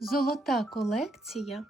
Золота колекція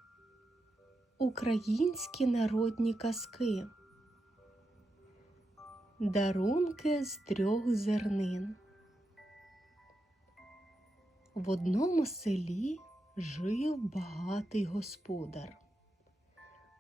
Українські народні казки. Дарунки з трьох зернин. В одному селі жив багатий господар.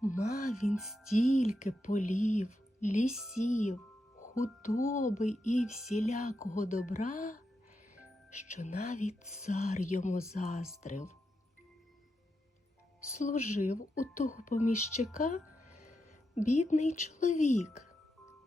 Мав він стільки полів, лісів, худоби і всілякого добра, що навіть цар йому заздрив. Служив у того поміщика бідний чоловік,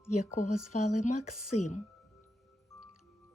якого звали Максим.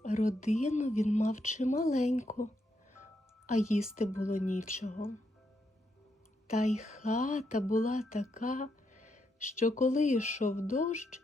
Родину він мав чималеньку, а їсти було нічого. Та й хата була така, що коли йшов дощ,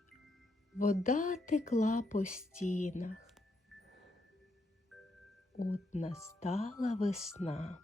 вода текла по стінах. От настала весна.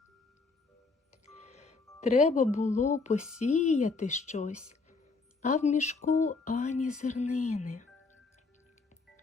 Треба було посіяти щось, а в мішку ані зернини.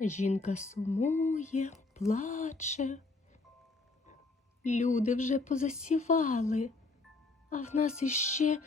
Жінка сумує, плаче. Люди вже позасівали, а в нас іще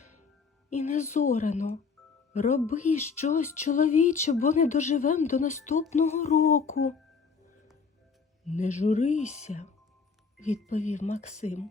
і не зорано. Роби щось, чоловіче, бо не доживем до наступного року. Не журися, відповів Максим.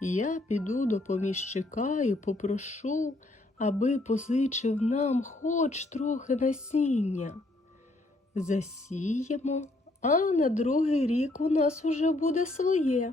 Я піду до поміщика і попрошу, аби позичив нам хоч трохи насіння. Засіємо, а на другий рік у нас уже буде своє.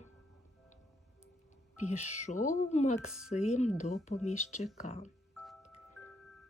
Пішов Максим до поміщика.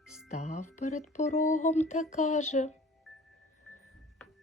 Став перед порогом та каже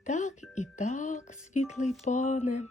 Так і так, світлий пане,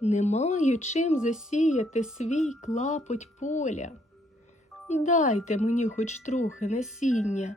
не маю чим засіяти свій клапоть поля. Дайте мені хоч трохи насіння,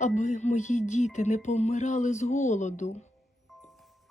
аби мої діти не помирали з голоду.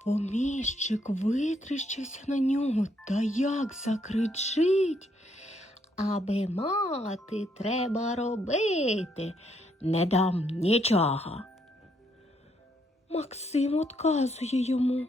Поміщик витріщився на нього та як закричить. Аби мати треба робити, не дам нічого. Максим отказує йому.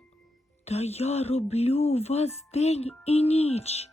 Та я роблю вас день і ніч.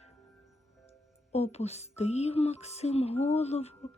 Опустив Максим голову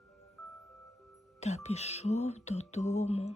та пішов додому.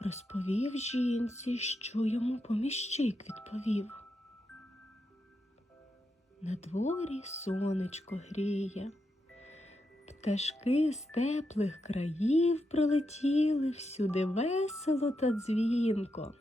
Розповів жінці, що йому поміщик відповів. На дворі сонечко гріє, пташки з теплих країв прилетіли всюди весело та дзвінко.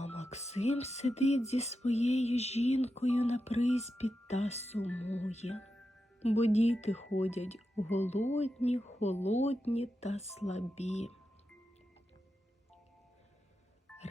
А Максим сидить зі своєю жінкою на приспі та сумує, бо діти ходять голодні, холодні та слабі.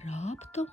Раптом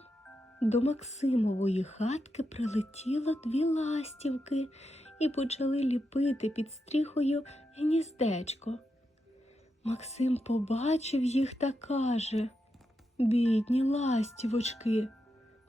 до Максимової хатки прилетіло дві ластівки і почали ліпити під стріхою гніздечко. Максим побачив їх та каже Бідні ластівочки,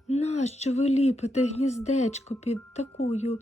нащо ви ліпите гніздечко під такою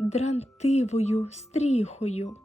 дрантивою стріхою?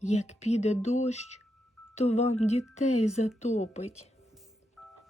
Як піде дощ, то вам дітей затопить.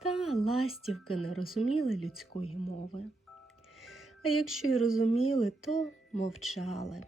Та ластівки не розуміли людської мови. А якщо й розуміли, то мовчали.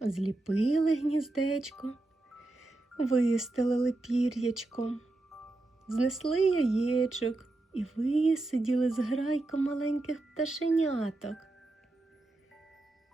Зліпили гніздечко, вистелили пір'ячко, знесли яєчок і висиділи з грайком маленьких пташеняток.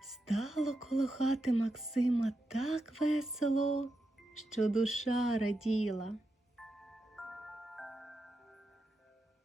Стало коло хати Максима так весело, що душа раділа.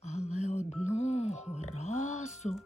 Але одного разу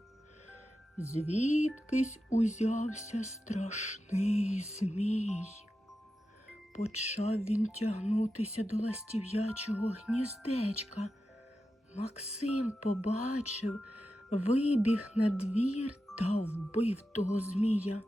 звідкись узявся страшний змій. Почав він тягнутися до ластів'ячого гніздечка. Максим побачив, вибіг на двір та вбив того змія.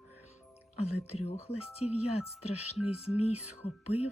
Але трьох ластів'ят страшний змій схопив,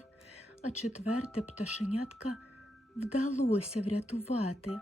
а четверте пташенятка вдалося врятувати.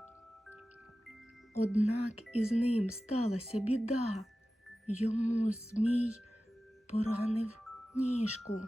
Однак із ним сталася біда. Йому змій поранив ніжку.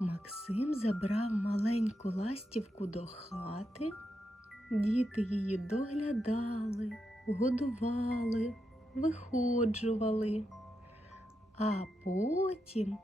Максим забрав маленьку ластівку до хати Діти її доглядали, годували, виходжували, а потім,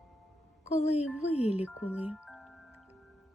коли вилікули,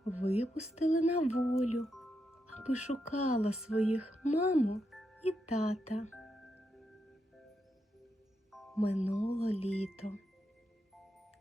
випустили на волю, аби шукала своїх маму і тата. Минуло літо.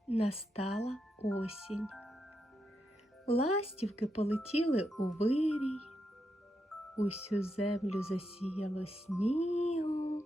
Настала осінь. Ластівки полетіли у вирій, усю землю засіяло снігом,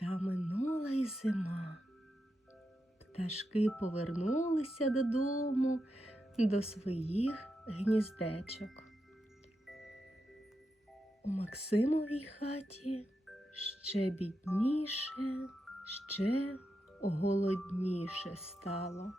та минула й зима. Пташки повернулися додому до своїх гніздечок. У Максимовій хаті ще бідніше, ще голодніше стало.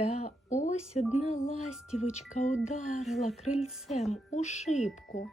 Та ось одна ластівочка ударила крильцем у шибку.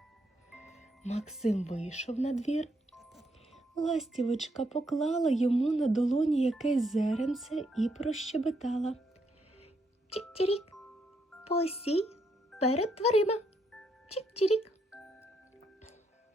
Максим вийшов на двір. Ластівочка поклала йому на долоні якесь зеренце і прощебетала. Чик-чирік, посій перед дверима. Чик-чирік.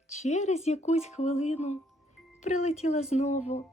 Через якусь хвилину прилетіла знову,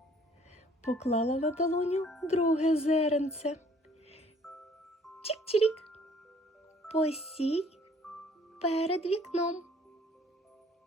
поклала на долоню друге зеренце. Чик-чирік. Посій перед вікном.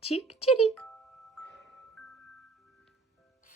Чик-чирік.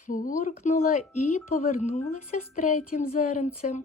Фуркнула і повернулася з третім зеренцем.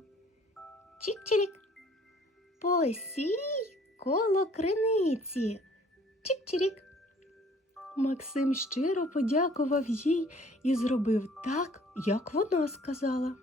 Чик-чирік. Посій коло криниці. Чик-чирік. Максим щиро подякував їй і зробив так, як вона сказала.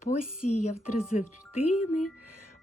Посіяв три зертини,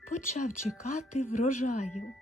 почав чекати врожаю.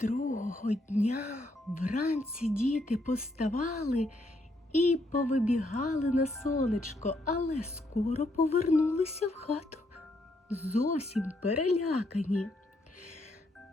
Другого дня вранці діти поставали і повибігали на сонечко, але скоро повернулися в хату зовсім перелякані.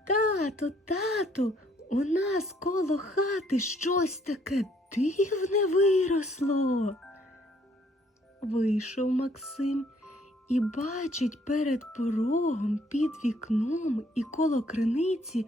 Тату, тату, у нас коло хати щось таке дивне виросло. Вийшов Максим і бачить перед порогом, під вікном і коло криниці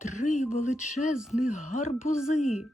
три величезних гарбузи.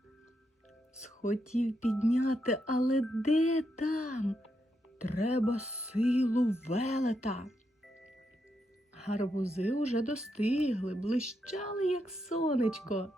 Схотів підняти, але де там? Треба силу велета. Гарбузи уже достигли, блищали, як сонечко.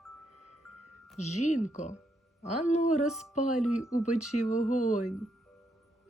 Жінко, ану розпалюй у печі вогонь,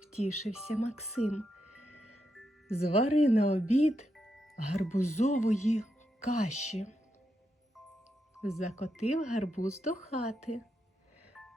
втішився Максим. Звари на обід гарбузової каші. Закотив гарбуз до хати.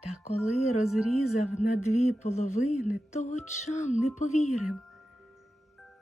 Та коли розрізав на дві половини, то очам не повірив.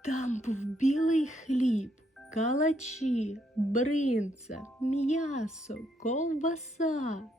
Там був білий хліб, калачі, бринця, м'ясо, ковбаса,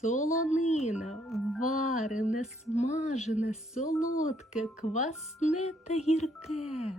солонина, варене, смажене, солодке, квасне та гірке.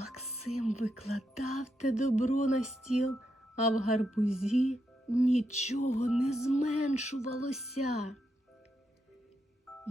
Максим викладав те добро на стіл, а в гарбузі нічого не зменшувалося.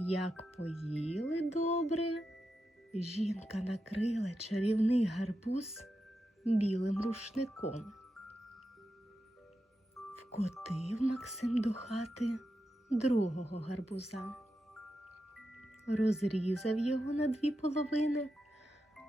Як поїли добре, жінка накрила чарівний гарбуз білим рушником. Вкотив Максим до хати другого гарбуза, розрізав його на дві половини,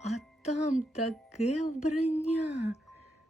а там таке вбрання,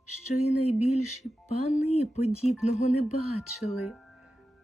що й найбільші пани подібного не бачили.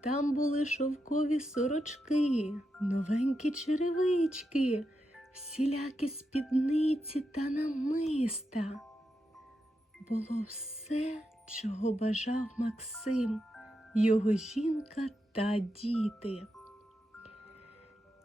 Там були шовкові сорочки, новенькі черевички, всілякі спідниці та намиста. Було все, чого бажав Максим, його жінка та діти.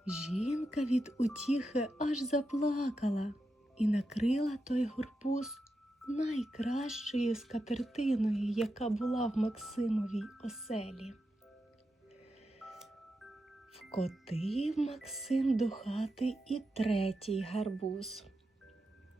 Жінка від утіхи аж заплакала і накрила той гурпуз найкращою скатертиною, яка була в Максимовій оселі. Вкотив Максим до хати і третій гарбуз.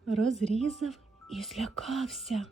Розрізав і злякався.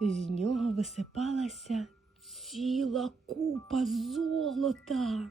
З нього висипалася ціла купа золота.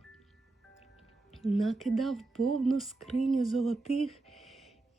Накидав повну скриню золотих,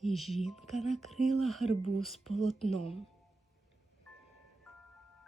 і жінка накрила гарбуз полотном.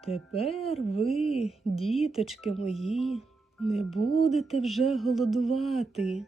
Тепер ви, діточки мої, не будете вже голодувати,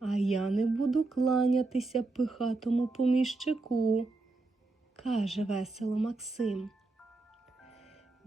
а я не буду кланятися пихатому поміщику, каже весело Максим.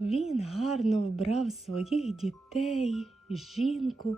Він гарно вбрав своїх дітей, жінку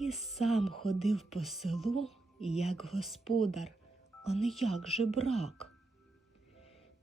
і сам ходив по селу як господар, а не як же брак.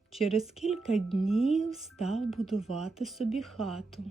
Через кілька днів став будувати собі хату.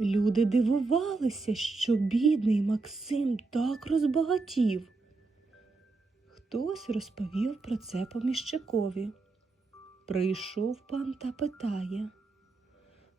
Люди дивувалися, що бідний Максим так розбагатів. Хтось розповів про це поміщикові. Прийшов пан та питає.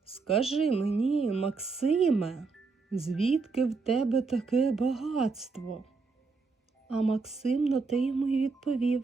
Скажи мені, Максиме, звідки в тебе таке багатство? А Максим на те йому й відповів.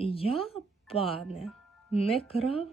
Я, пане, не крав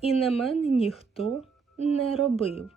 і на мене ніхто не робив.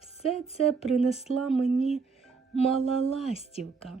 Все це принесла мені мала ластівка.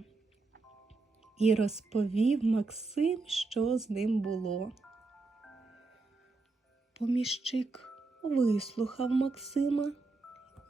І розповів Максим, що з ним було. Поміщик вислухав Максима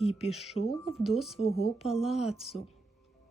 і пішов до свого палацу.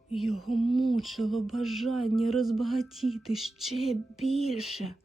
Його мучило бажання розбагатіти ще більше.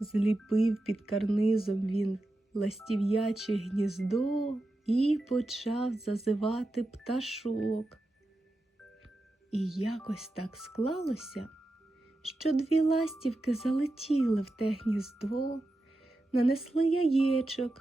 Зліпив під карнизом він ластів'яче гніздо і почав зазивати пташок. І якось так склалося, що дві ластівки залетіли в те гніздо, нанесли яєчок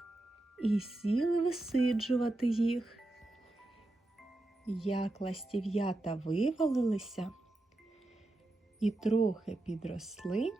і сіли висиджувати їх. Як ластів'ята вивалилися і трохи підросли,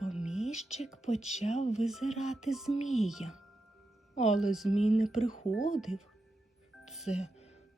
поміщик почав визирати змія. Але змій не приходив. Це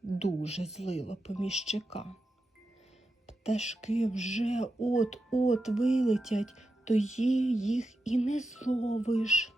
дуже злило поміщика. Пташки вже от-от вилетять, то їх і не зловиш.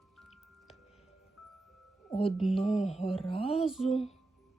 Одного разу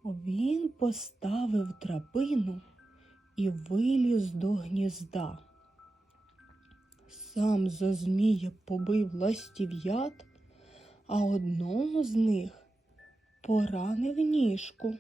він поставив драбину і виліз до гнізда. Сам за змія побив ластів'ят, а одного з них поранив ніжку.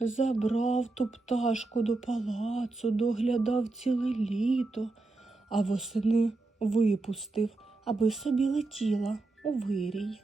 Забрав ту пташку до палацу, доглядав ціле літо, а восени випустив, аби собі летіла у вирій.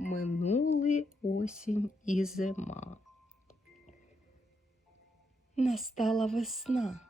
Минули осінь і зима. Настала весна.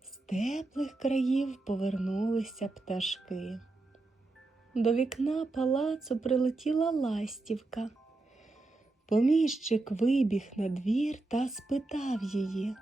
З теплих країв повернулися пташки. До вікна палацу прилетіла ластівка. Поміщик вибіг на двір та спитав її,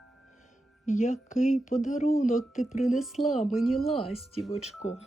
який подарунок ти принесла мені, ластівочко?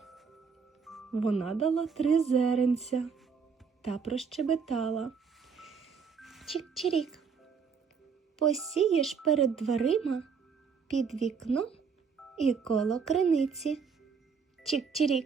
Вона дала три зеренця та прощебетала. Чик-чирік. Посієш перед дверима, під вікном і коло криниці. Чик-чирік.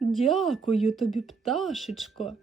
Дякую тобі, пташечко.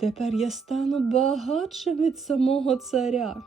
Тепер я стану багатшим від самого царя.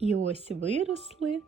І ось виросли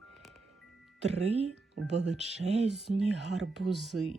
три величезні гарбузи.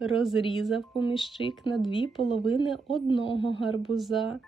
Розрізав поміщик на дві половини одного гарбуза,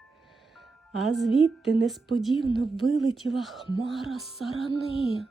а звідти несподівано вилетіла хмара сарани,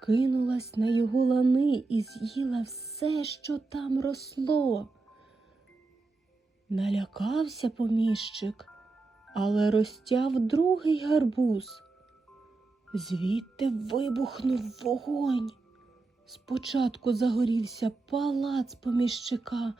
кинулась на його лани і з'їла все, що там росло. Налякався поміщик, але розтяв другий гарбуз. Звідти вибухнув вогонь. Спочатку загорівся палац поміщика,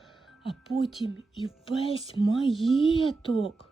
а потім і весь маєток.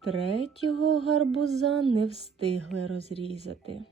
Третього гарбуза не встигли розрізати.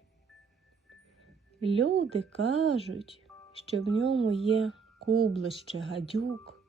Люди кажуть, що в ньому є кублище гадюк,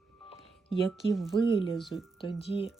які вилізуть тоді,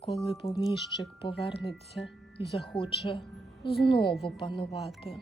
коли поміщик повернеться і захоче знову панувати.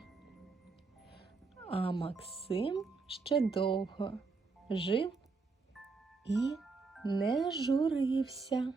А Максим ще довго жив і не журився.